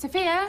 Sophia?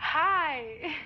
Hi.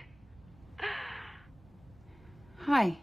Hi.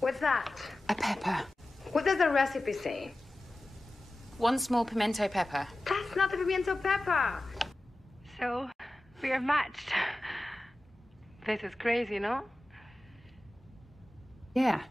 What's that? A pepper. What does the recipe say? One small pimento pepper. That's not a pimiento pepper. So, we are matched. This is crazy, no? Yeah.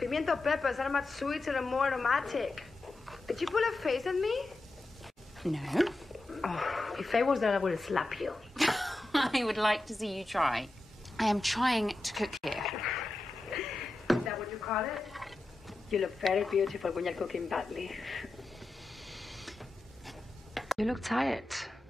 Pimiento peppers are much sweeter and more aromatic. Did you pull a face at me? No. Oh, if I was there, I would slap you. I would like to see you try. I am trying to cook here. Is that what you call it? You look very beautiful when you're cooking badly. You look tired.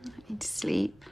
I need to sleep.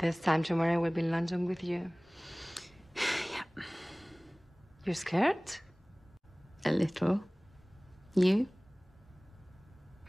This time tomorrow I will be in London with you. yeah. You're scared? A little. You?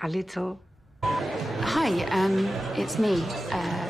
A little. Hi, um, it's me. Uh,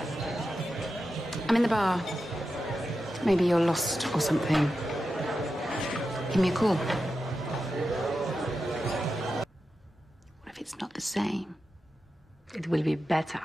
I'm in the bar. Maybe you're lost or something. Give me a call. What if it's not the same? It will be better.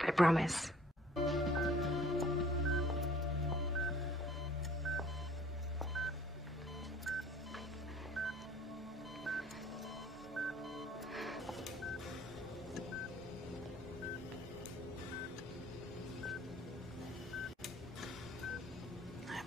I promise.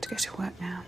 To go to work now.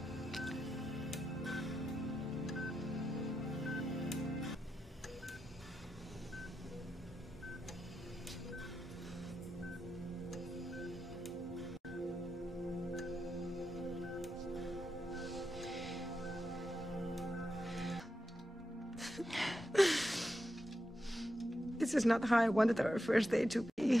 This is not how I wanted our first day to be.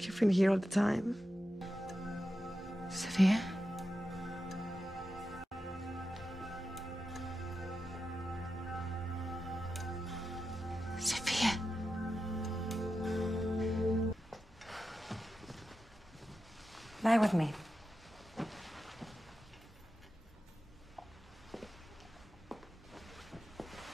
You've been here all the time. Sophia? Sophia? Lie with me.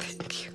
Thank you.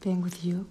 Being with you.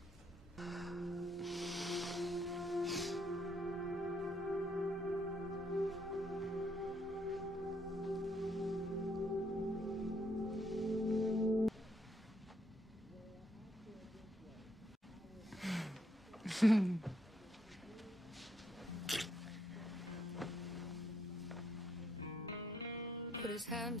Put his hand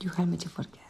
You help me to forget.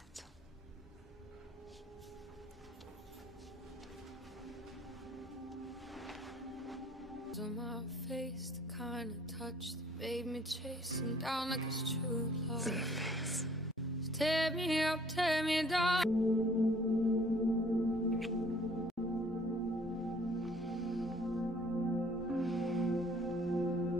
on my face, the kind of touch that made me chase him down like it's true love. Tear me up, tear me down.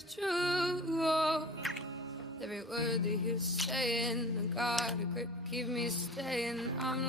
Like it was true. Every word that you're saying, I got keep me staying. I'm